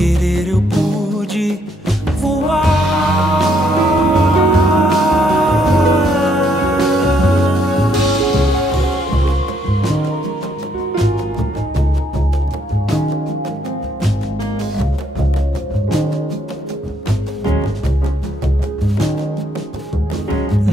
querer eu pude voar.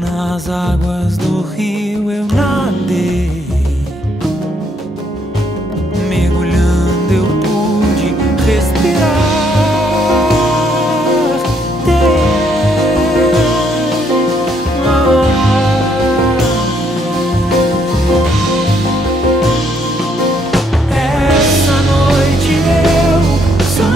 Nas águas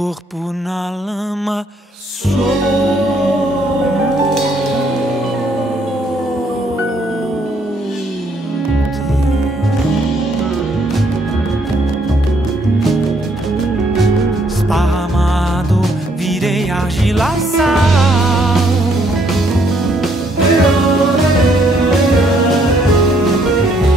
corpo na lama. Sou